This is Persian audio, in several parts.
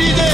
Andy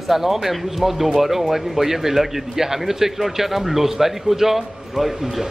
سلام امروز ما دوباره اومدیم با یه ولاگ دیگه. همین رو تکرار کردم. لس ولی کجا؟ رای اینجا.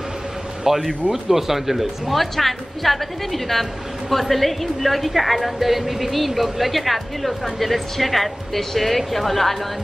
هالیوود لس آنجلس. ما چند روز پیش البته نمی‌دونم فاصله این ولاگی که الان دارین می‌بینین با ولاگ قبلی لس آنجلس چقدر بشه که حالا الان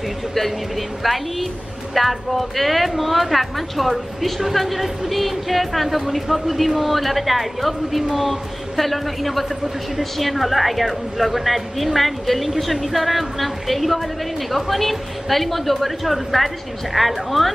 تو یوتیوب دارین می‌بینین. ولی در واقع ما تقریبا چهار روز پیش لس آنجلس بودیم که سانتا مونیکا بودیم و لب دریا بودیم و فلان و اینو واسه فوتوشوت شین. حالا اگر اون ولاگو ندیدین من اینجا لینکشو می‌ذارم. اونم خیلی باحاله برین نگاه کنین. ولی ما دوباره چهار روز بعدش نمیشه. الان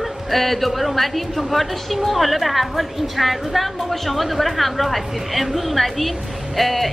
دوباره اومدیم چون کار داشتیم و حالا به هر حال این چند روزم ما با شما دوباره همراه هستیم. امروز اومدیم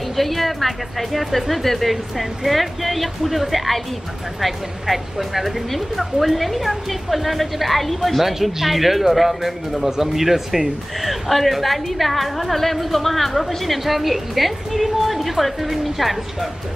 اینجا یه مرکز خریدی هست به اسم ببرلی سنتر که یه خورده واسه علی مثلا سعی کنیم خرید کنیم. البته نمی‌تونم قول نمیدم که کلا راجع به علی باشه. من چون. جیره دارم نمی‌دونم مثلا می‌رسه این آره ولی به هر حال حالا امروز با ما همراه باشین. امشب هم یه ایونت میریم و دیگه خلاصه ببینیم این چند روز چیکار می‌کنیم.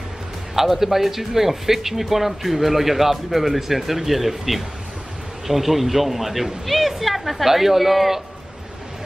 البته من یه چیزی بگم. فکر می‌کنم توی ولاگ قبلی به ولی سنتر رو گرفتیم. چون تو اینجا اومده بود مثلا ولی حالا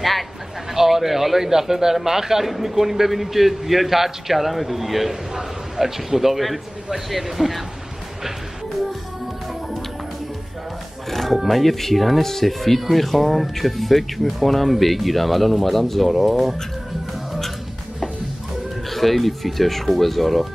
مثلا. آره حالا این دفعه برای من خرید می‌کنیم ببینیم که دیگه هرچی کرمه دیگه. هرچی خدا برید خوبی باشه ببینم. خب من یه پیرن سفید می‌خوام که فکر می‌کنم بگیرم. الان اومدم زارا. خیلی فیتش خوبه زارا.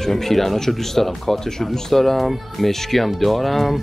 چون پیرناشو دوست دارم کاتشو دوست دارم مشکی هم دارم.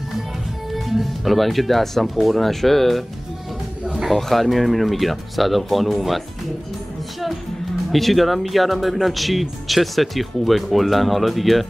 حالا برای اینکه دستم پر نشه آخر میایم اینو می‌گیرم. صدم خانم اومد. هیچی دارم میگردم ببینم چی چه ستی خوبه کلا. حالا دیگه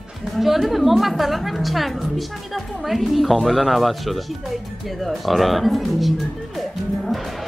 جالبه ما مثلا همین چند روز پیش هم یه دفعه اومدیم. کاملا عوض شده. دیگه داشت. آره.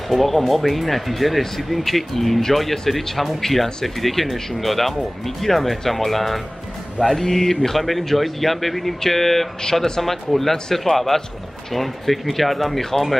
خب آقا ما به این نتیجه رسیدیم که اینجا یه سری همون پیرن سفیده که نشون دادم و می‌گیرم احتمالا. ولی می‌خوایم بریم جای دیگه هم ببینیم که شاید اصلا من کلا سه تا عوض کنم. چون فکر می‌کردم می‌خوام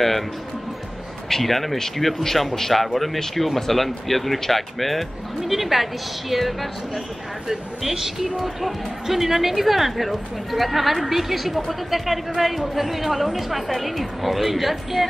پیرن مشکی بپوشم با شلوار مشکی و مثلا یه دونه چکمه. می‌دونی بعدش چیه؟ ببخشید از مشکی رو تو چون اینا نمی‌ذارن پروف کنی تو بعد همه رو بکشی با خودت بخری ببری هتل و اینا حالا اونش مسئله نیست. آره. اینجاست که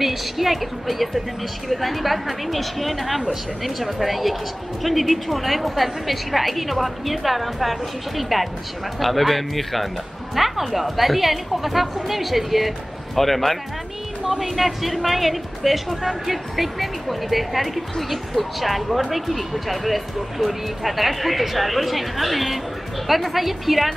مشکی اگه تو می‌خوای یه ست مشکی بزنی بعد همه مشکی ها هم باشه. نمیشه مثلا یکیش چون دیدی تونای مختلف مشکی و اگه اینا با هم یه ذره هم فرق داشته باشه خیلی بد میشه. مثلا همه بهم میخندن. نه حالا ولی یعنی خب مثلا خوب نمیشه دیگه. آره من همین ما به این نتیجه من یعنی بهش گفتم که فکر نمی کنی بهتره که تو یه کت شلوار بگیری کت شلوار اسپورتوری حداقل کت این همه. بعد مثلا یه پیرن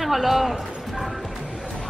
حالا.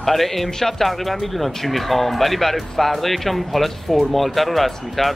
برای امشب تقریبا می‌دونم چی می‌خوام ولی برای فردا یکم حالت فرمالتر و رسمیتر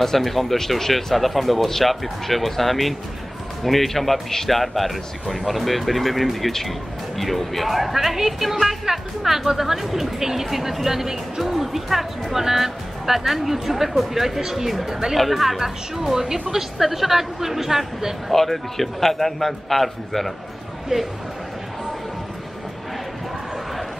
مثلا می‌خوام داشته باشه. صدفم لباس شب میپوشه واسه همین. اونو یکم باید بیشتر بررسی کنیم. حالا بریم ببینیم دیگه چی گیره و میاد. فقط حیف که ما بعضی وقتا تو مغازه ها نمی‌تونیم خیلی فیلم طولانی بگیریم. چون موزیک پخش می‌کنن بعدا یوتیوب به کپی رایتش گیر میده. ولی آره حالا هر. وقت شد. یه فوقش صداشو قطع می‌کنیم روش حرف می‌زنیم. آره دیگه. بعدا من حرف می‌زنم.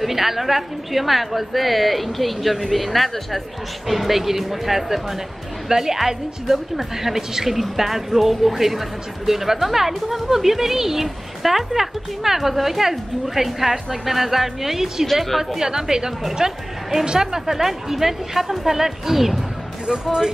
ببین الان رفتیم توی مغازه. اینکه اینجا می‌بینین نداشت از توش فیلم بگیریم متاسفانه. ولی از این چیزا بود که مثلا همه چیز خیلی براق و خیلی مثلا چیز بود و اینا. بعد من به علی گفتم بابا بیا بریم. بعضی وقتا توی این مغازه هایی که از دور خیلی ترسناک به نظر میاد یه چیزای خاصی. آدم پیدا می‌کنه. چون امشب مثلا ایونتی حتی مثلا این نگاه کن.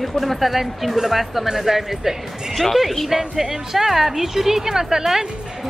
یه خورده مثلا جینگول بستا به نظر می‌رسه. چون که ایونت امشب یه جوریه که مثلا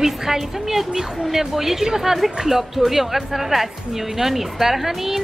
ویز خلیفه میاد می‌خونه و یه جوری مثلا کلاب توری اونقدر مثلا رسمی و اینا نیست. برای همین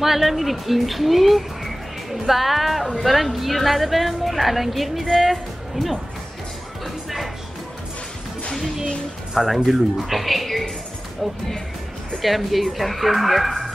ما الان میریم این تو. و امیدوارم گیر نده بهمون الان گیر میده اینو؟ پلنگ اوه. فکر کردم میگه you can film here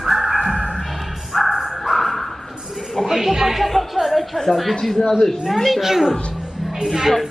سرگه چیز نداشت.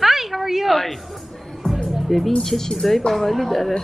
Hi, how are you? های ببین چه چیزایی باحالی داره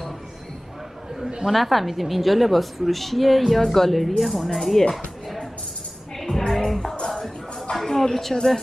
ما نفهمیدیم اینجا لباس فروشیه یا گالری هنریه آه بیچاره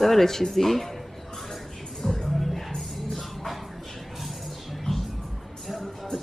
داره چیزی؟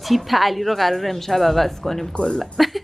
تیپ علی رو قرار امشب عوض کنیم کلا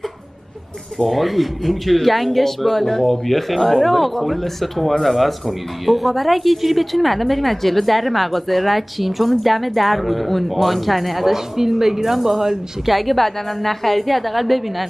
باحال بود که گنگش بالا. عقابیه خیلی آره، عقابه. کل سه تو باید عوض کنی دیگه. عقابه اگه یه جوری بتونیم الان بریم از جلو در مغازه رد چیم چون اون دم در بود آره، اون بود، مانکنه. ازش. فیلم بگیرم باحال میشه. که اگه بعدنم نخریدی حداقل ببینن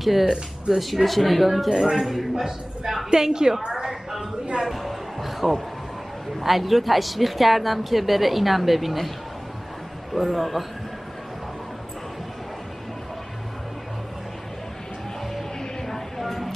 که داشتی به چی نگاه می‌کردی. Thank you. خب. علی رو تشویق کردم که بره اینم ببینه. برو آقا.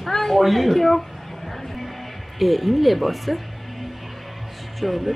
Hi, How are thank you? اه، این لباسه جالبه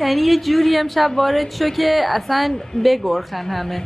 یعنی یه جوری امشب وارد شو که اصلا بگرخن همه.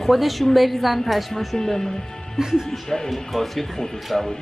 خودشون بریزن پشماشون بمونه. این کاسکت سواری.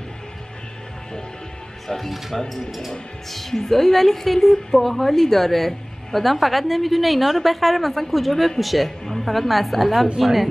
چیزایی ولی خیلی باحالی داره. آدم فقط نمی‌دونه اینا رو بخره مثلا کجا بپوشه. من فقط مسئلم اینه.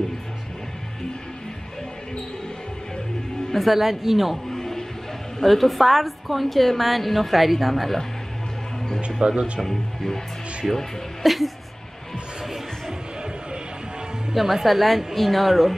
مثلا اینو. حالا تو فرض کن که من اینو خریدم الان. چه چیا یا مثلا اینا رو.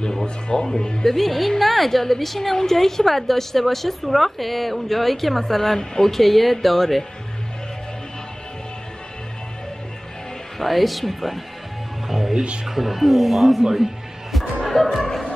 لباس خوابه. ببین این نه جالبیش اینه اون جایی که باید داشته باشه سوراخه. اون جایی که مثلا اوکیه داره. خواهش می‌کنم خواهش کنم واقعا.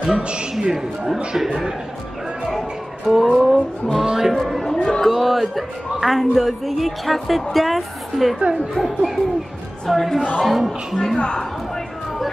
این چیه؟ اون چیه؟ او مای گاد اندازه یه کف دسته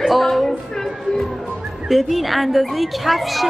او ببین اندازه کفش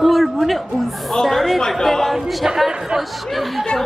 قربون اون سرت برم چقدر خوشگلی تو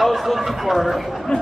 I was looking for her.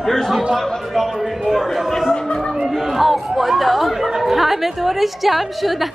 Here's the $500 reward. آه خدا همه دورش جمع شدن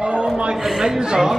Oh my god, is that your dog?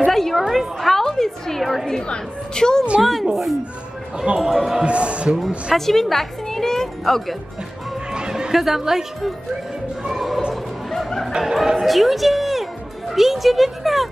Is that yours? How old is she or he? Two months. So Has she been vaccinated? Oh, good. Because I'm like, جوجه بیا اینجا ببینم.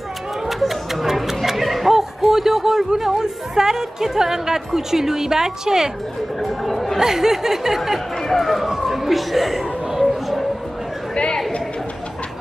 اوه خدا قربونه اون سرت که تا انقدر کوچولویی بچه.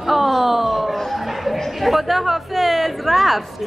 آه خدا حافظ رفت.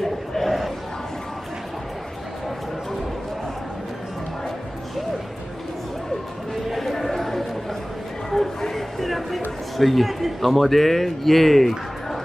بگی آماده؟ یک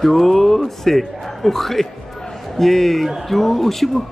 دو سه. اوخه یک دو. اوشی بو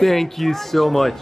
Thank you. So much.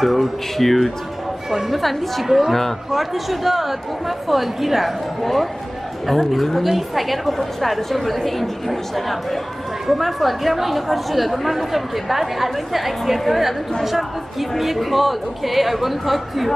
So cute. خانم فهمیدی چی گفت؟ نه. کارتشو داد. گفت من فالگیرم. خب؟ اصلا به? خدا این سگه رو با خودش برداشته آورده که اینجوری مشتری نبره گفت من فالگیرم و اینا کارتشو داد گفت من گفتم که بعد الان که اکسیت کرد الان تو گوشم گفت give me a call. Okay I want to talk to you.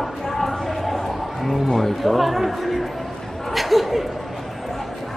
Oh my god.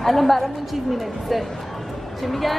الان برامون چیز می نویسه چی میگن؟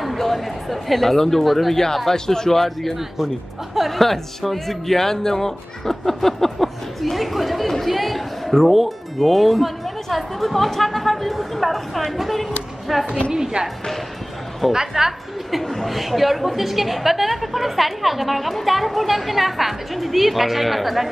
نویسه. الان دوباره میگه 7 تا شوهر دیگه. می‌کنی آره. از شانس گند ما. توی کجا بودیم؟ توی رو روم خانومه نشسته بود. ما چند نفر بودیم گفتیم برای خنده بریم. تفریمی می‌کرد بعد رفتیم یارو گفتش که بعد من فکر کنم سری حلقه مرقمو در آوردم که نفهمه. چون دیدی قشنگ آره. مثلا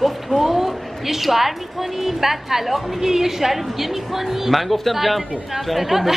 گفت تو یه شوهر می‌کنی بعد طلاق می‌گیری یه شوهر دیگه می‌کنی. من گفتم جمع کن. جمع. کن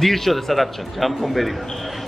دیر شده صدف جان. جمع کن بریم.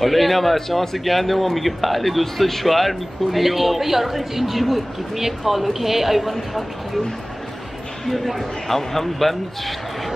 حالا اینم از شانس گند ما میگه بله دوست شوهر می‌کنی ولی و یارو خیلی اینجوری بود. Call okay? I want to talk to you. هم هم من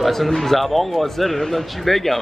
اصلا زبان قاصره. نمی‌دونم چی بگم.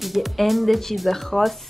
دیگه اند چیز خاص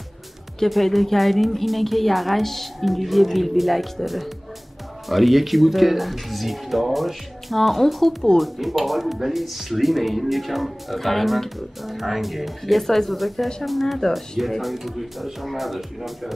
که پیدا کردیم اینه که یقش اینجوری بیل بیلک داره. آره یکی بود که. زیپ داشت. آه اون خوب بود. این باحال بود ولی سلیمه این یکم برای من. تنگه. یه سایز بزرگترش هم نداشت. یه تایی بزرگترش هم نداشت. اینم که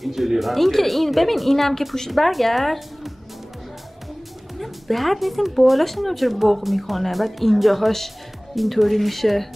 این این که این ببین اینم که پوشید برگرد. بد نیست این بالاش نمی‌دونم چرا بغ می‌کنه. بعد اینجاهاش اینطوری میشه.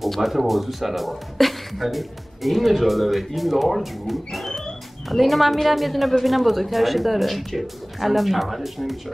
قوت بازو ولی این جالبه این large بود. حالا اینو من میرم یه دونه ببینم بزرگترش داره. الان. کمرش نمیشه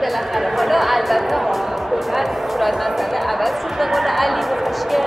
بالاخره حالا البته کلا صورت مسئله عوض شد به قول علی گفتش که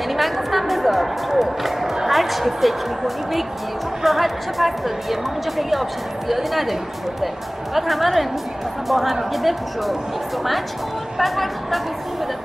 یعنی من گفتم بذار تو هر چی فکر می‌کنی بگی چون راحت میشه پس دادیه ما اونجا خیلی option زیادی نداریم هتل بعد همه رو امروز مثلا با هم دیگه بپوش و میکس و match کن. بعد هر چی بسیر بده.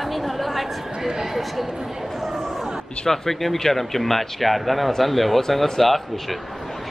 همین حالا هر چی خوشگلی هیچ وقت فکر نمی‌کردم که مچ کردن مثلا لباس انقدر سخت باشه.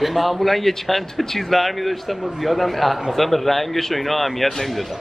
چون معمولا یه چند تا چیز برمی داشتم و زیادم مثلا به رنگش و اینا اهمیت نمی‌دادم.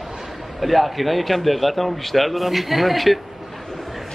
ولی اخیرا یکم دقتمو بیشتر دارم می‌کنم که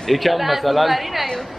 یکم مثلا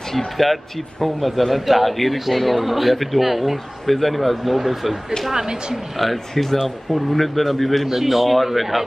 تیپتر تیپ اون مثلا تغییر کنه. و یه دفعه دوغون بزنیم از نو بسازیم. به تو همه چی میشه عزیزم قربونت برم بریم چی نهار بدم.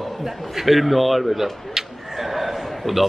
بریم نهار بدم. خدا.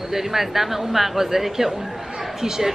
ما داریم از دم اون مغازه که اون تیشرت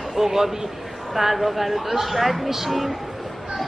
براقه رو داشت رد میشیم.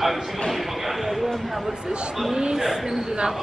یارو هم حواسش نیست. نمی‌دونم.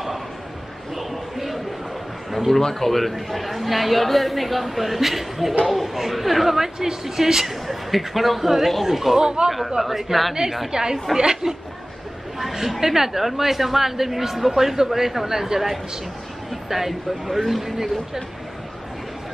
برو من کاورت می‌کنم. نه یارو داره نگاه می‌کنه. برو با من چش تو چش. فکر کنم اوقا با اوقا کاور کرد. نه. که عزیزی علی فکر نداره ما احتمال الان داریم میشیم بخوریم دوباره احتمال از رد میشیم. سعی می‌کنیم رو نگاه کرد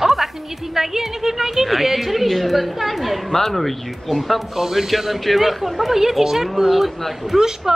آقا وقتی میگه فیلم نگی یعنی فیلم نگی دیگه. چرا. بیشتر بازی در منو بگیر خب من کاور کردم که وقت بابا یه تیشرت بود. روش با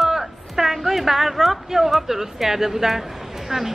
سنگای براق یه عقاب درست کرده بودن. همین.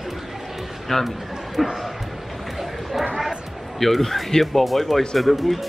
همین. یارو یه بابای وایساده بود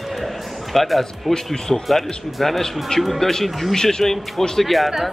بعد از پشت توش دخترش بود زنش بود کی بود؟ داشت این جوشش رو این پشت گردن.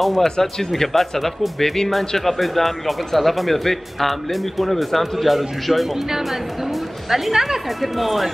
اون وسط چیز میگه بعد صدف گفت ببین من چقدر بدم میگه آخه صدف هم یه حمله می‌کنه به سمت جر جوشای ما اینم از دور ولی نه وسط مال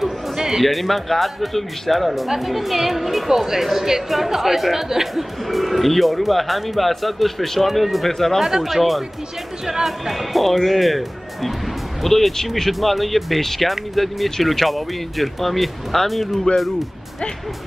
تو خونه. یعنی من قدر تو بیشتر الان می‌دونم. مهمونی فوقش که چهار تا آشنا داره. این یارو بر همین وسط داشت فشار می‌داد به پسرام بعدم خوشحال. تیشرتشو آره. خدایا چی می‌شد؟ ما الان یه بشکم می‌زدیم یه چلو کبابی این جلو همین همین روبرو.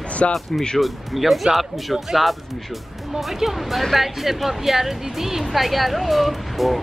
سفت می‌شد. میگم اون می‌شد سبز می‌شد. موقع که اون بچه پاپیه رو دیدیم سگر رو. خب.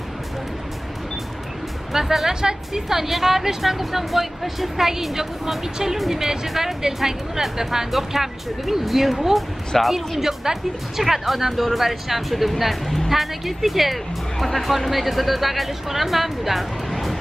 مثلا شاید سی ثانیه قبلش من گفتم وای کاش سگ اینجا بود ما میچلوندیمش یه ذره دلتنگیمون از بفندق کم می‌شد. ببین یهو این اونجا بود. بعد دیدی چقدر آدم دور و برش جمع شده بودن. تنها کسی که مثلا خانم اجازه داد بغلش کنم من بودم.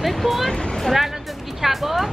فکر کن. حالا الان تو میگی کباب؟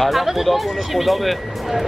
الان خدا کنه خدا. به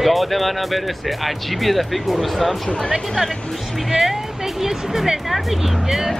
داد منم برسه. عجیب یه دفعه گرسنم شد. حالا که داره گوش میده بگی یه چیز بهتر بگیم یه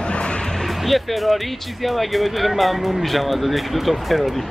یه فراری چیزی هم اگه بدی خیلی ممنون میشم از یکی دو تا فراری.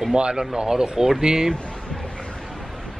خب ما الان نهار رو خوردیم.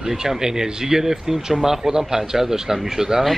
یکم انرژی گرفتیم چون من خودم پنچر داشتم می‌شدم.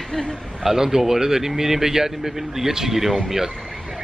الان دوباره داریم میریم بگردیم ببینیم دیگه چی گیرمون میاد.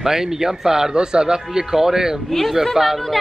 من این میگم فردا صدف میگه کار امروز یه به فردا.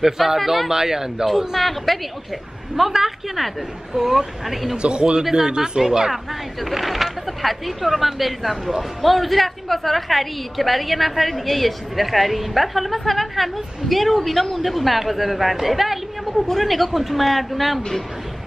به فردا میانداز تو مغ... ببین اوکی. ما وقت که نداریم. خب الان اینو تو گفتی خودت بذار من صحبت. بگم. نه اجازه بده. من بذار پته تو رو من بریزم رو. ما روزی رفتیم با سارا خرید که برای یه نفر دیگه یه چیزی بخریم. بعد حالا مثلا هنوز یه رو بینا مونده بود مغازه ببنده. ای علی میگم بابا برو نگاه کن تو مردونه بود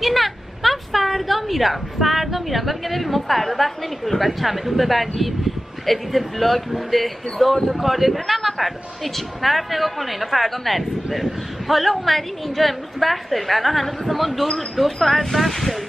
یه نه من فردا میرم. فردا میرم. و میگم ببین ما فردا وقت نمی‌کنیم بعد چمدون ببندیم. ادیت ولاگ مونده هزار تا کار داریم نه من فردا هیچی. نرفت نگاه کنه اینا فردا نرسید حالا اومدیم اینجا امروز وقت داریم. الان هنوز ما دو, دو ساعت وقت داریم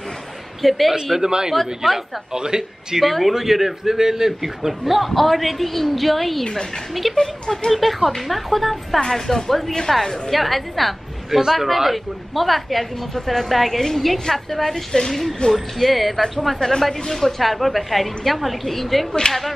که بریم. بده من اینو بگیرم. آقای تریبون رو گرفته ول نمی‌کنه. ما آردی اینجاییم. میگه بریم هتل بخوابیم. من خودم فردا باز دیگه فردا. میگم عزیزم ما وقت نداریم. ما وقتی از این مسافرت برگردیم یک هفته بعدش داریم میریم ترکیه و تو مثلا باید یه دونه کچلوار بخری میگم حالا که اینجاییم کچلوار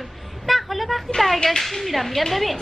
نه حالا وقتی برگشتیم میرم میگم ببین.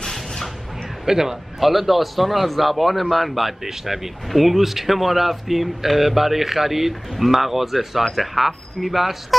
بده من. حالا داستان از زبان من بعد بشنوین اون روز که ما رفتیم برای خرید مغازه ساعت هفت میبست.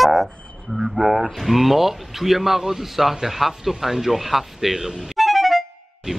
ما توی مغازه ساعت هفت و پنجاه و هفت دقیقه بودیم.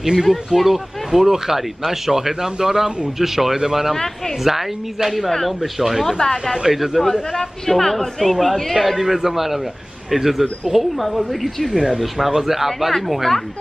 این می‌گفت برو برو خرید. من شاهدم دارم اونجا شاهد منم. زنگ می‌زنیم الان به شاهد ما بعد از اجازه بده. شما صحبت. کردی بذار منم. اجازه ده. خب اون مغازه که چیزی نداشت. مغازه اولی یعنی مهم بود.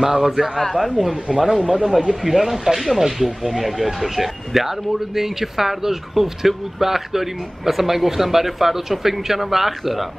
مغازه اول مهم بود. خب منم اومدم و یه پیرنم خریدم از دومی اگه یاد باشه. در مورد اینکه فرداش گفته بود وقت داریم مثلا من گفتم برای فردا چون فکر می‌کنم وقت دارم.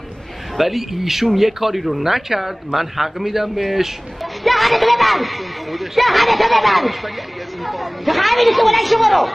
ولی ایشون یه کاری رو نکرد. من حق میدم بهش. دهنتو ببند. خودش دهنتو ببند. ولی اگر این کارو تو همینی که بلند شو برو.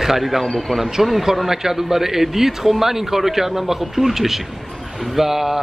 خریدم بکنم. چون اون کارو نکرد برای ادیت خب من این کارو کردم و خب طول کشید. و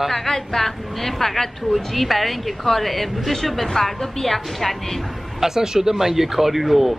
فقط بهونه فقط توجیه برای اینکه کار امروزش رو به فردا بیافکنه. اصلا شده من یه کاری رو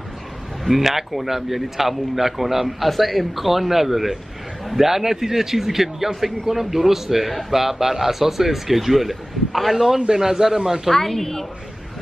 نکنم یعنی تموم نکنم. اصلا امکان نداره. در نتیجه چیزی که میگم فکر می‌کنم درسته و بر اساس اسکجوله الان به نظر من تا نیم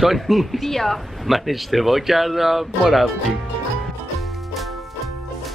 تا نیم بیا. من اشتباه کردم. ما رفتیم.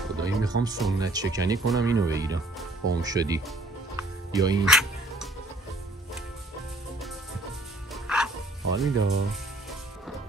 خدایی می‌خوام سنت شکنی کنم اینو بگیرم. قوم شدی. یا این حال میده.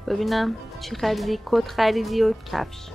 ببینم چی خریدی کت خریدی و کفش.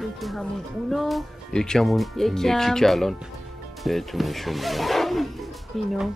یکی همون اونو یکمون یکی هم- یکی که الان بهتون نشون میدم اینو.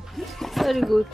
Very good.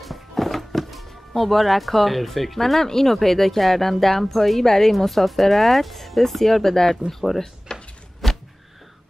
مبارکا. پرفکت منم اینو پیدا کردم. دمپایی برای مسافرت. بسیار به درد می‌خوره.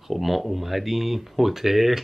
خب ما اومدیم هتل.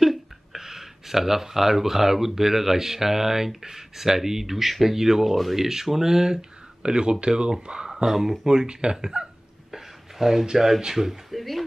صدف خرب بود بره قشنگ سریع دوش بگیره با آرایش کنه ولی خب طبق معمول کرد پنچر شد. ببین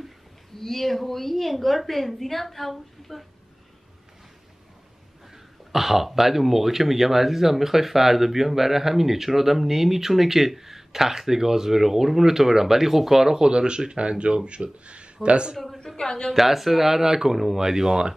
یهویی انگار بنزینم تموم شد آها بعد اون موقع که میگم عزیزم می‌خوای فردا بیام برای همینه. چون آدم نمی‌تونه که تخت گاز بره قربون تو برم. ولی خب کارا خدا رو شکر که انجام شد. دست دست در نکنه اومدی با من.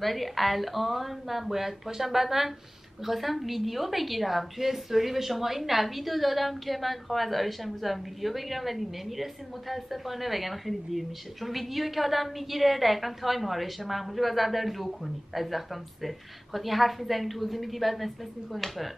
ولی الان من باید پاشم. بعد من می‌خواستم ویدیو بگیرم. توی استوری به شما این نوید رو دادم که من می‌خوام از آرایش امروز هم ویدیو بگیرم ولی نمی‌رسیم متاسفانه. وگرنه خیلی دیر میشه. چون ویدیو که آدم می‌گیره دقیقا time آرایش معمولی رو ضرب در دو کنی. بعضی وقتا سه. خود یه حرف می‌زنی توضیح میدی بعد مس مس می‌کنی. فلان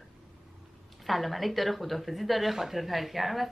سلام علیک داره خدافظی داره خاطره تعریف کردن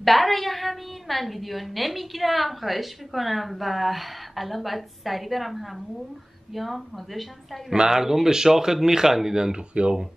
برای همین من ویدیو نمی‌گیرم خواهش می‌کنم و الان باید سریع برم هموم. بیام حاضرشم سریع برم. مردم به شاخت میخندیدن تو خیابون.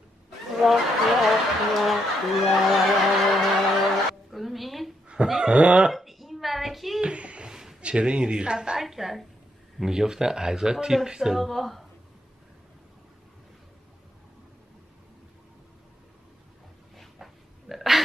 کدوم این؟ این چرا این ریخت؟ سفر کرد. می‌گفتن ازت تیپ زد.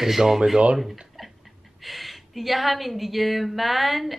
ادامه دار بود. دیگه همین دیگه. من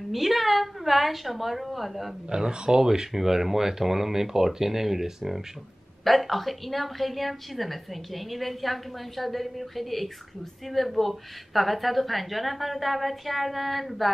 میرم و شما رو حالا الان می‌بینم خوابش می‌بره. ما احتمالا به این پارتی نمی‌رسیم امشب. بعد آخه اینم خیلی هم چیزه مثل اینکه این ایونتی هم که ما امشب داریم میریم خیلی اکسکلوسیوه و فقط 150 نفر رو دعوت کردن و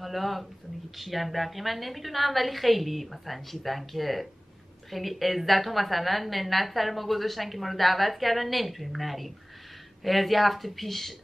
حالا مثلا کیم دقیقا من نمی‌دونم ولی خیلی مثلا چیزن که خیلی عزت و مثلا منت سر ما گذاشتن که ما رو دعوت کردن. نمی‌تونیم نریم. از یه هفته پیش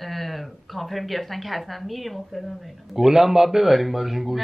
کانفرم گرفتن که حتما میریم و فلان گلم باید ببریم براشون گل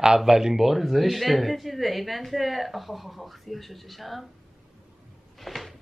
اولین بار ایونت زشته چیزه؟ ایونت آخ آخ آخ سیاه چشم.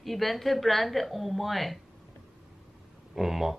ایونت برند اوماه. اوما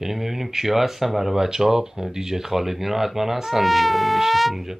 بریم ببینیم کیا هستن برای بچه ها دیجت خالدین ها حتما هستن دیگه. بشین اونجا.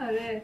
آره.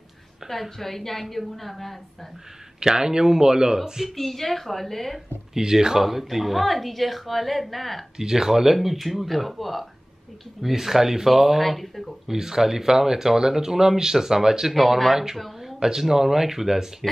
بچه های gang مون همه هستن. gang مون بالاست گفتی دیجی خالد؟ دیجی خالد دیگه. آها دیجی خالد نه. دیجی خالد بود؟ کی بود؟ بابا یکی دیگه. ویز خلیفه؟ ویز خلیفه گفت. ویز خلیفه هم احتمالا اونم می‌شناسم. بچه نارمک بود. بچه نارمک بود اصلی.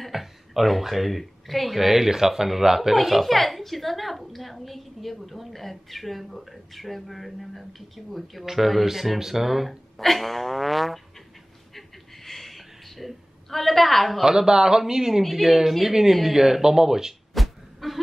آره اون خیلی. خیلی خیلی خفن رپر بابا یکی خفن. از این چیزا نبود. نه اون یکی دیگه بود. اون اه، ترور ترور نمی‌دونم کی کی بود که ترور؟ جنر بود. حالا به هر حال. حالا به هر حال می‌بینیم دیگه می‌بینیم دیگه. با ما باشید.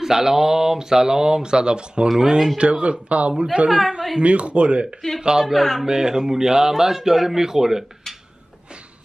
سلام سلام صدف خانوم؟ طبق معمول داره. می‌خوره. قبل از. مهمونی همش داره می‌خوره.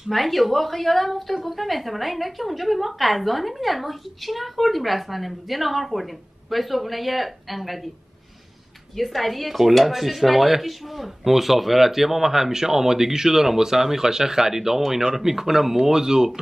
من یهو آخه یادم افتاد گفتم احتمالا اینا که اونجا به ما غذا نمیدن. ما هیچی نخوردیم رسما امروز. یه نهار خوردیم. با یه صبحونه یه انقدی. یه سریع کلاً سیستم‌های مسافرتی ما من همیشه آمادگیشو دارم. واسه همین خواهشن خریدام و اینا رو می‌کنم. موز و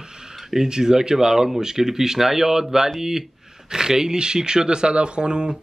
این چیزها که به حال مشکلی پیش نیاد. ولی خیلی شیک شده صدف خانوم.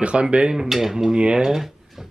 می‌خوایم بریم. مهمونیه.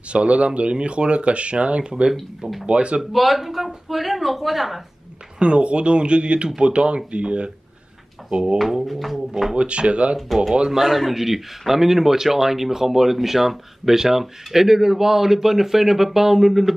سالاد هم داره می‌خوره. قشنگ. باعث باد می‌کنم. کل نخودم هست. نخود اونجا دیگه تو پتانک دیگه. اوه بابا چقدر باحال منم اینجوری. من می‌دونی با چه آهنگی می‌خوام وارد میشم بشم.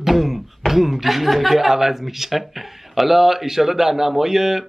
بوم بوم دیگه که عوض میشن حالا ایشالا در نمای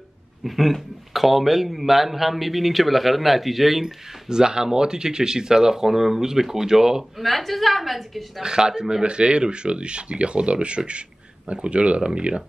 کامل من هم می‌بینیم که بالاخره نتیجه این زحماتی که کشید صدف خانم امروز به کجا؟ من چه زحمتی کشیدم؟ ختمه به خیر شدیش دیگه خدا رو شکر. من کجا رو دارم می‌گیرم؟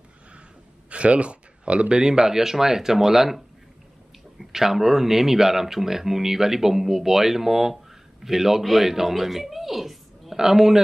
خیلی خوب. حالا بریم بقیهشو من احتمالا کمرا رو نمی‌برم تو مهمونی ولی با موبایل ما ولاگ رو ادامه می همون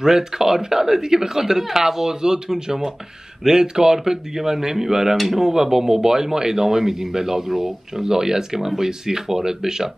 رد کارپت حالا دیگه به خاطر تواضعتون شما. رد کارپت دیگه من نمی‌برم اینو و با موبایل ما ادامه میدیم ولاگ رو. چون زایی است که من با یه سیخ وارد بشم.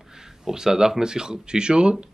خب صدف مثل خ- چی شد؟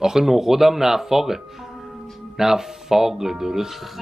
آخه نخودم نفاقه. نفاقه درست.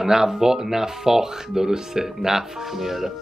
نفاخ درسته نفخ میاره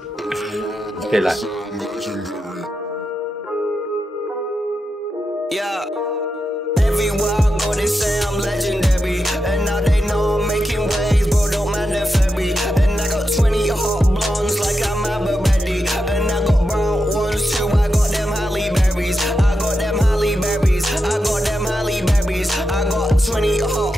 فعلا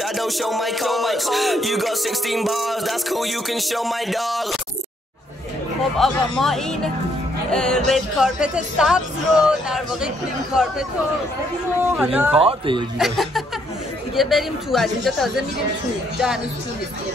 a waist, I don't show my cards. You got 16 bars, that's cool, you can show my dog. خب آقا ما این اه، رد کارپت سبز رو در واقع کلین کارپت رو اومدیم و حالا دیگه بریم تو از اینجا تازه میریم تو اینجا هنوز تو نیستیم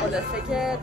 خلاصه که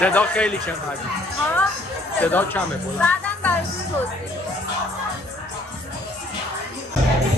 صدا خیلی کم هست. صدا کمه بلند. بعدم براتون توضیح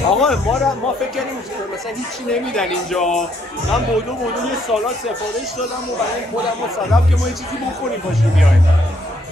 آقا ما را ما فکر کردیم مثلا هیچی نمیدن اینجا. من بودو بودو یه سالاد سفارش دادم و برای خودم و صدف که ما یه چیزی بخوریم پاشیم بیایم.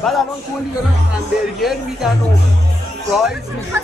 بعد الان کلی دارن همبرگر میدن و فرایز میدن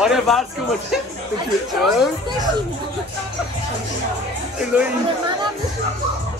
آره ورز که مثلا اینا این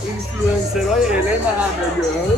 اینفلوئنسرهای LA من همبرگر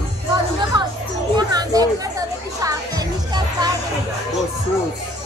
با سس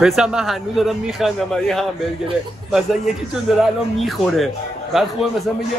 پسر من هنوز دارم میخندم برای یه همبرگره. مثلا یکی چون داره الان می‌خوره. بعد خوبه مثلا میگه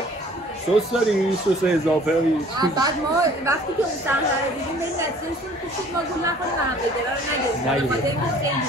سس داری سس اضافه ای بعد ما وقتی که اون صحنه رو دیدیم به این نتیجه رسیدیم ما گول نخوریم رو نگیریم اینکه خیلی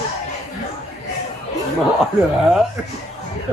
ما آره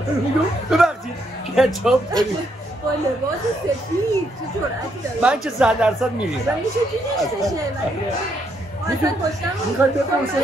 میگم ببخشید کچاپ داریم. با لباس سفید چه جرأتی داره؟ من که صد درصد میریزم. ولی چه جوری نشتشه ولی اصلا پشتم می‌خوای بپرسم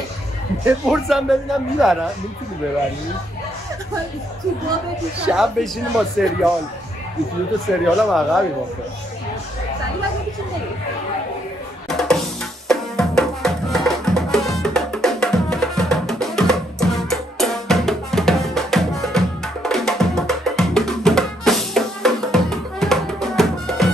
بپرسم ببینم می‌برم؟ می‌تونی ببری؟ تو شب بشینیم با سریال. یکی تا سریال هم عقبی باشه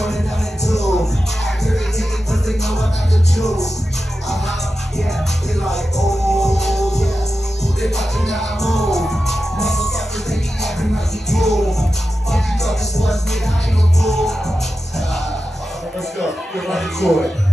more than I'm into. Period, taking because they know I got the juice. Uh huh, yeah, they like, oh, yeah, they about to not move. Motherfuckers, they be acting like you cool. Fuck you, this was me, I ain't a fool. Let's go, get right into it.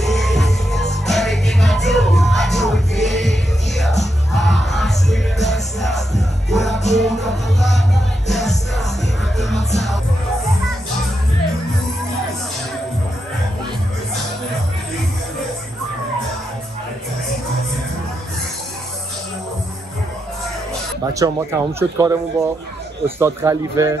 بچه ما تمام شد کارمون با استاد خلیفه.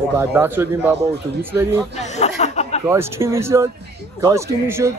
و بدبخت شدیم و با اتوبوس بریم. کاش کی می‌شد؟ کاش کی می‌شد؟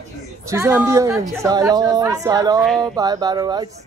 چیز هم بیاریم سلام سلام بر برابکس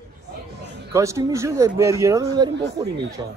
کاش کی می‌شد؟ برگرا رو ببریم بخوریم یکم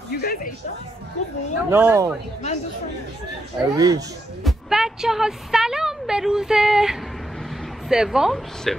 نه بچه ها سلام به روز سوم؟ سوم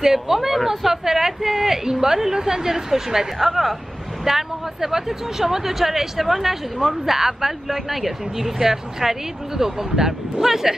سوم آره. مسافرت این بار لس آنجلس خوش اومدین آقا در محاسباتتون شما دوچار اشتباه نشدیم. ما روز اول ولاگ نگرفتیم. دیروز که رفتیم خرید روز دوم در بود. خلاصه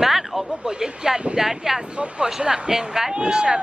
من آقا با یک گلو دردی از خواب پا شدم. انقدر دیشب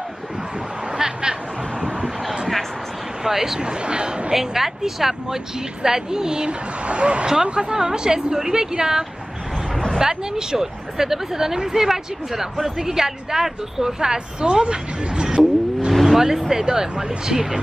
خواهش می‌کنم. انقدر دیشب ما جیغ زدیم. شما می‌خواستم همش استوری بگیرم. بعد نمی‌شد. صدا به صدا نمیزه بعد چیک می‌زدم. خلاصه که گلو درد و سرفه از صبح. مال صداه مال جیغه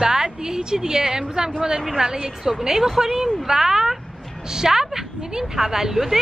بعد دیگه هیچی دیگه. امروز هم که ما داریم میریم الان یک صبحونه ای بخوریم و شب میریم تولد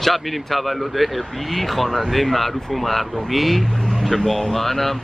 شب میریم تولد ابی خواننده معروف و مردمی که واقعا هم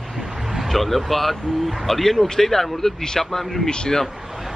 جالب خواهد بود. حالا یه نکته در مورد دیشب من میشنیدم.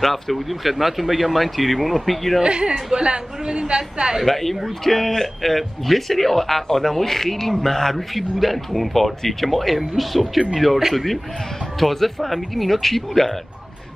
رفته بودیم خدمتتون بگم من تیریمون رو می‌گیرم. گلنگو رو بدیم دست و این بود که یه سری آدم های خیلی معروفی بودن تو اون پارتی که ما امروز صبح که بیدار شدیم تازه فهمیدیم اینا کی بودن.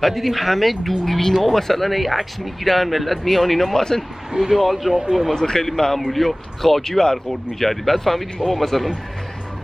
بعد دیدیم همه دوربینا مثلا ای عکس می‌گیرن ملت میان اینا ما اصلا بودیم حال جا خوبه مثلا خیلی معمولی و خاکی برخورد می‌کردیم. بعد فهمیدیم بابا مثلا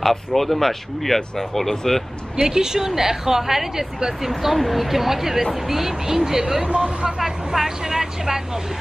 افراد مشهوری هستن خلاصه. یکیشون خواهر جسیکا سیمسون بود که ما که رسیدیم این جلوی ما می‌خواست عکس فرش رد شه بعد ما بود.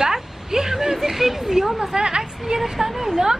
بعد یه همه از خیلی زیاد مثلا عکس می‌گرفتن و اینا.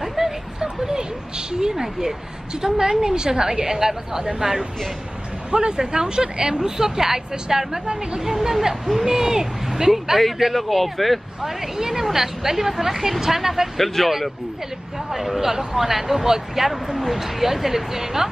بعد من گفتم خدا این کیه مگه؟ چطور من نمی‌شناسم اگه انقدر مثلا آدم معروفیه؟ خلاصه تموم شد. امروز صبح که عکسش در اومد من نگاه کردم نه اونه ببین ای دل غافل. آره این یه نمونهش بود ولی مثلا خیلی چند نفر خیلی جالب بود. سلبریتی هالیوود حالا خواننده و بازیگر و مثلا مجری های تلویزیون اینا.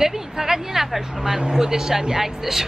ببین فقط یه نفرشون رو من خود شبیه عکسش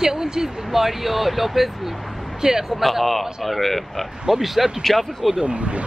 که اون چیز بود ماریو لوپز بود. که خب مثلا آره بود. ما بیشتر تو کف خودمون بودیم.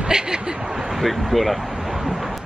فکر کنم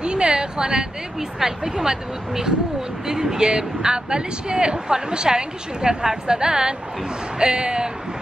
این خواننده بیس خلیفه که اومده بود میخون دیدین دیگه اولش که اون خانم شرین که شروع کرد حرف زدن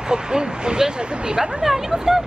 خب اون اونجا نشسته بود. بعد من به علی گفتم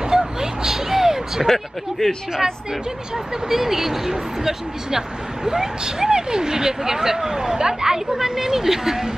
این آقای کیه؟ قیافه نشسته. اینجا نشسته بود. دیدین دیگه اینجوری سیگارش میکشیدم. گفتم این کیه مگه اینجوری قیافه گرفته بعد علی گفت من نمی‌دونم.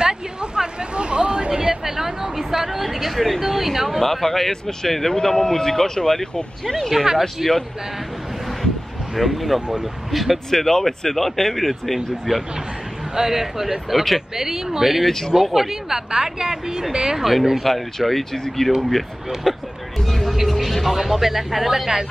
بعد یه خانمه گفت اوه دیگه فلان و بیسار و دیگه خود و اینا من فقط اسمش شنیده بودم و موزیکاشو ولی خب چرا اینجا همه زیاد؟ نمی‌دونم مالا شاید صدا به صدا نمی‌رسه اینجا زیاد. آره خلاصه. اوکی. بریم ما بریم یه یه چیز بخوریم. و برگردیم به یه حاضر نون پنیرچایی چیزی گیره اون بیاد. آقا ما بالاخره به غذا.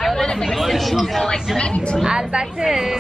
البته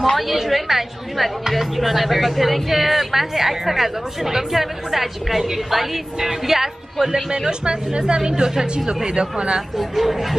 ما یه جورایی مجبوری اومدیم این رستورانه به خاطر اینکه من عکس غذاهاش رو نگاه می‌کردم یه خورده عجیب غریب ولی دیگه از کل منوش من تونستم این دوتا چیز رو پیدا کنم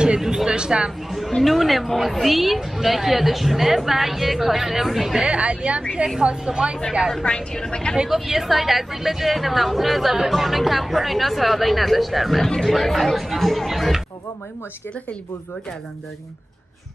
که دوست داشتم نون موزی اونایی که یادشونه و یه کاسه روزه علی هم که کاستومایز کرد هی گفت یه ساید از این بده نمی‌دونم اون اضافه کن کم کن و اینا تا حالا این آقا ما این مشکل خیلی بزرگ الان داریم.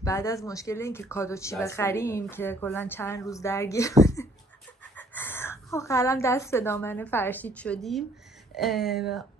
بعد از مشکل اینکه کادو چی بخریم که کلا چند روز درگیر آخرم دست دامنه فرشید شدیم.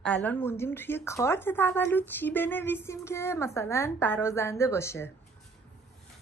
الان موندیم توی کارت تولد چی بنویسیم که مثلا برازنده باشه.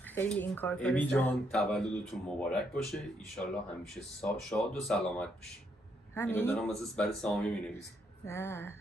خیلی این کار سخت. جان تولدتون مبارک باشه. ایشالله همیشه شاد و سلامت باشی. همین. دارم برای سامی می نویسم نه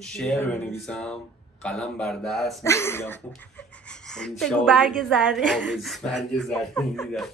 شعر بنویس. بنویسم. قلم بر دست می‌گیرم. بگو برگ زره برگ زرد می‌گیرم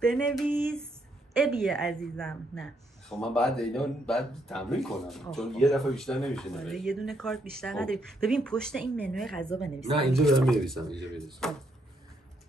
بنویس. ابی عزیزم. نه. خب من بعد اینا بعد تمرین کنم. آه، چون خب. یه دفعه بیشتر نمیشه آره نوشت. یه دونه کارت بیشتر خب. نداریم. ببین پشت این منوی غذا بنویس نه اینجا دارم می‌نویسم اینجا می‌نویسم.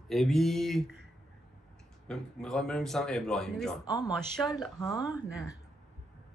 ابی. می‌خوام بنویسم ابراهیم جان. آ ماشاءالله. ها نه.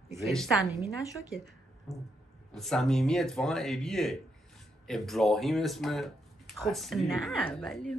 خیلی. صمیمی نشو که. صمیمی اتفاقا ابیه ابراهیم اسم خب اصلی. نه ولی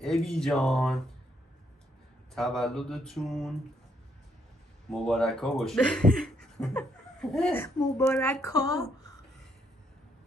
ابی جان. تولدتون مبارکا باشه. مبارکا.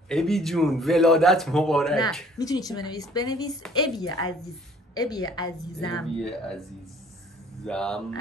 ابی جون ولادت نه مبارک می‌تونی چی بنویس؟ بنویس ابی عزیز ابی عزیزم. ابی عزیزم.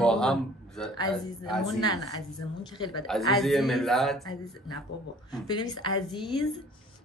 با هم عزیزمون نه نه عزیزمون که خیلی بده. عزیزه ملت. عزیز نه بابا. بنویس عزیز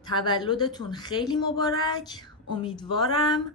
تولدتون خیلی مبارک. امیدوارم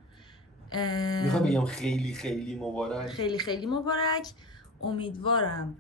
می‌خوام بگم خیلی خیلی مبارک. خیلی خیلی مبارک. امیدوارم.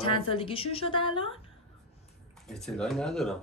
چند سالگیشون شده الان؟ اطلاعی ندارم.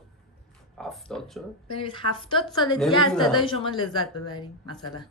هفتاد شد. بنویس هفتاد سال دیگه از. صدای شما لذت ببریم مثلا.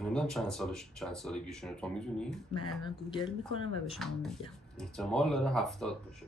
نمی‌دونم چند سالش چند سالگیشونه تو می‌دونی؟ من الان گوگل می‌کنم و به شما میگم. احتمال داره هفتاد باشه.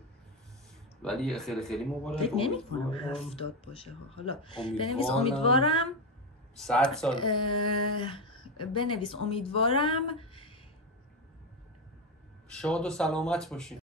ولی خیلی خیلی مبارک. فکر نمی کنم امیدوارم- هفتاد باشه. حالا بنویس امیدوارم. صد سال. اه، بنویس امیدوارم. شاد و سلامت باشی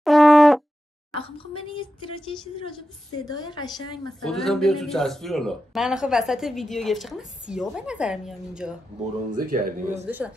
آخه می‌خوام بنویس راجع یه چیزی راجع به صدای قشنگ مثلا خودت هم بیا تو تصویر حالا. من آخه وسط ویدیو گرفت. چقدر من سیاه به نظر میام اینجا. برونزه کردی برونزه شدم.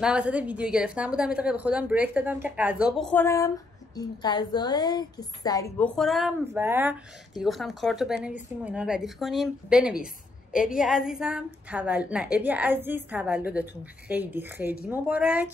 من وسط ویدیو گرفتم بودم یه دقیقه به خودم بریک دادم که غذا بخورم. این غذاه که سریع بخورم و دیگه گفتم کارتو بنویسیم و اینا رو ردیف کنیم. بنویس. ابی عزیزم تول... نه ابی عزیز تولدتون خیلی خیلی مبارک.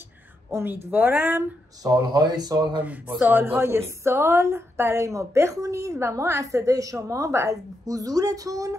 امیدوارم. سالهای سال هم سالهای. سال برای ما بخونید و ما از صدای شما و از حضورتون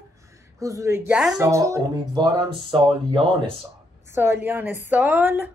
حضور سا... گرمتون امیدوارم سالیان سال. سالیان سال.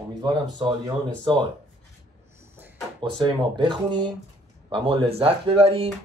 امیدوارم سالیان سال واسه ما بخونیم و ما لذت ببریم.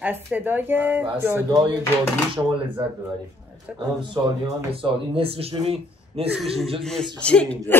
از صدای و از. صدای جادویی شما لذت ببریم. فکر اما. سالیان سال. این نصفش ببین. نصفش اینجا نصفش اینجا.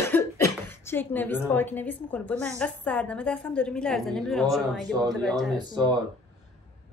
چک نویس. پاک نویس می‌کنه. وای من انقدر سردمه دستم داره میلرزه. نمی‌دونم شما اگه متوجه. سال.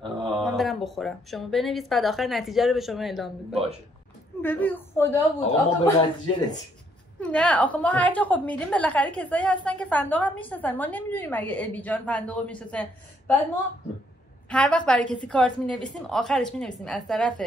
من برم بخورم. شما بنویس بعد آخر نتیجه رو به شما اعلام می‌کنم. باشه. ببین خدا بود. آقا آخه ما به نتیجه رسید نه آخه ما هر جا خب میریم بالاخره کسایی هستن که فندق هم می‌شناسن. ما نمی‌دونیم اگه ابی جان فندق رو می‌شناسه. بعد ما هر وقت برای کسی کارت می نویسیم آخرش می نویسیم از طرف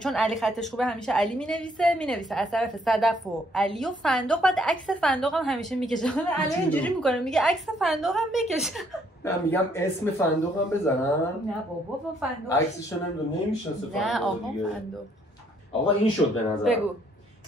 چون علی خطش خوبه همیشه علی می نویسه می نویسه از طرف صدف و علی و فندق بعد عکس فندق هم همیشه می‌کشه. حالا علی اینجوری می‌کنه. میگه عکس فندق هم بکش من میگم اسم فندق هم بزنم نه بابا با فندق. عکسشو نمی‌دونم نمی‌شناسه نه آقا فندق. آقا این شد به نظر. بگو.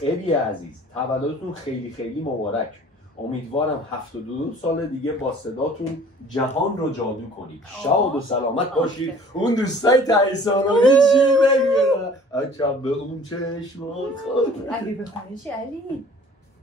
ابی عزیز تولدتون خیلی خیلی مبارک. امیدوارم 72 سال دیگه با صداتون جهان رو جادو کنید. شاد و سلامت باشید. اون دوستای ته سالانه چی بگیرن عجب به اون چشمان خود علی بخوانی چی علی.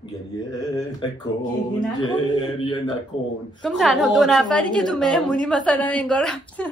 گریه نکن. گریه نکن. تو تنها دو نفری که تو. مهمونی مثلا انگار رفتن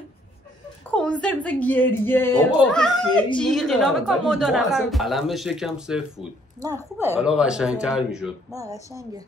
کنسرت مثل گریه. بابا خیلی جیغ اینا بکن ما دو نفر. قلمش یکم صفر بود. نه خوبه. حالا قشنگتر می‌شد. نه قشنگه.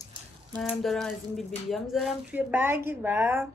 منم دارم از این بیلبیلیا می‌ذارم توی بگ و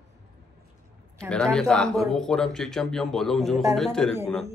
برم یه هم قهوه برو. بخورم که یکم بیام بالا اونجا می‌خوام برای منم بهتره کنم؟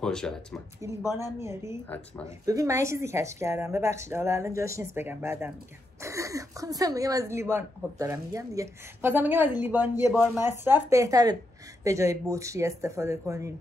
باشه حتما. لیوانم میاری؟ حتما. ببین من یه چیزی کشف کردم ببخشید. حالا الان جاش نیست بگم بعدم میگم. خواستم بگم از لیوان خب دارم میگم دیگه. خواستم بگم از لیوان یه بار مصرف بهتره به جای بطری استفاده کنین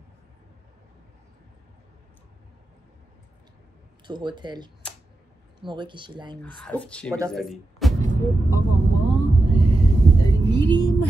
تو هتل. موقع که شیلنگ نیست. می‌زدی؟ خب آقا ما داریم میریم.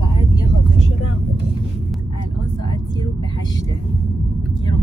و دیگه حاضر شدم. الان ساعت یه رو به هشته یه رو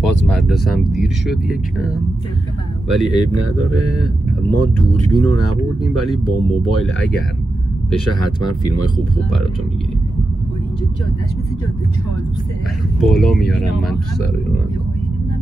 باز مدرسم دیر شد یکم. ولی عیب نداره. ما دوربین رو نبردیم ولی با موبایل اگر بشه حتما فیلم های خوب خوب براتون می‌گیریم. اینجا جادهش مثل جاده چالوسه. بالا میارم من تو سر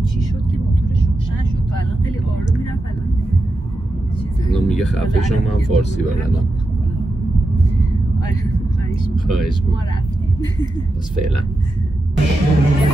چی شد که موتورش روشن شد. تو الان خیلی آروم می‌رفت. الان میگه خفه من فارسی بلدم. آره خواهش. خواهش ما. رفتیم بس فعلا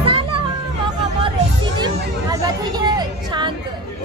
سلام آقا ما رسیدیم البته یه چند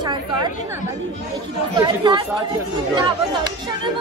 چند ساعتی نه ولی یکی دو ساعتی هست که. هوا تاریک شده و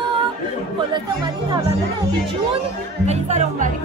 خلاصه اومدیم تولد جون و یه ذره اونوری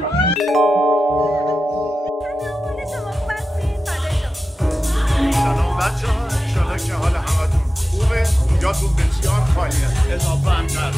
سلام بچه ها انشالله که حال همتون خوبه؟ جاتون بسیار خالیه. اضافه هم تولد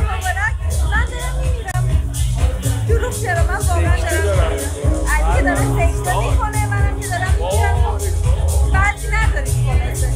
مبارک من دارم میمیرم. دروغ چرا؟ من واقعا دارم میمیرم. علی که داره سکته می‌کنه منم که دارم میمیرم بعدی نداریم خلاصه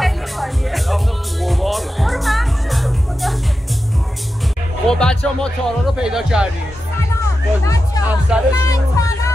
خیلی خالیه. برو محشو خدا خب بچه ما تارا رو پیدا کردیم. سلام. بچه همسرشون.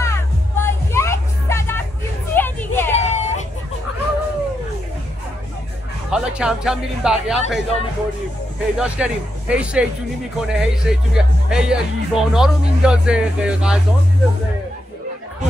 حالا کم کم میریم بقیه هم پیدا می‌کنیم. پیداش کردیم. هی شیطونی می‌کنه هی شیطونی هی لیوانا رو میندازه غذا میندازه. تو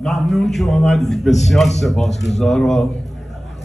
ممنون که اومدید. بسیار سپاسگزار و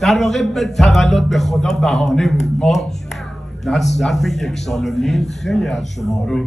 در واقع به تولد به خدا بهانه بود. ما در ظرف یک سال و نیم خیلی از شما رو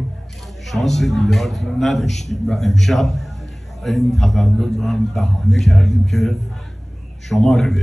شانس دیدارتون نداشتیم و امشب این تولد رو هم بهانه کردیم که شما رو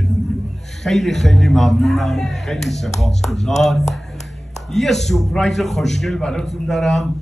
خیلی خیلی ممنونم. خیلی سپاسگزار. یه سورپرایز خوشگل براتون دارم.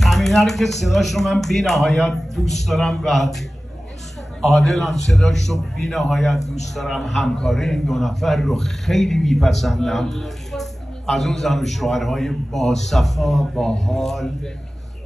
همینه رو که صداش رو من بی نهایت دوست دارم و عادل هم صداش رو بی نهایت دوست دارم. همکاری این دو نفر رو خیلی میپسندم. از اون زن و شوهرهای با صفا با حال.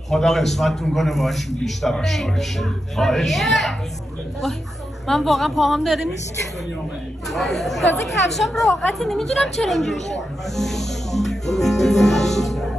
خدا قسمتتون کنه باشون بیشتر آشنا بشید خواهش. من واقعا پاهام داره میشه. تازه کفشام راحته نمی‌دونم چرا اینجوری شد.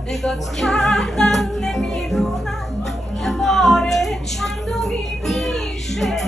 نگات کردم نمی‌دونم که بار چندمی میشه.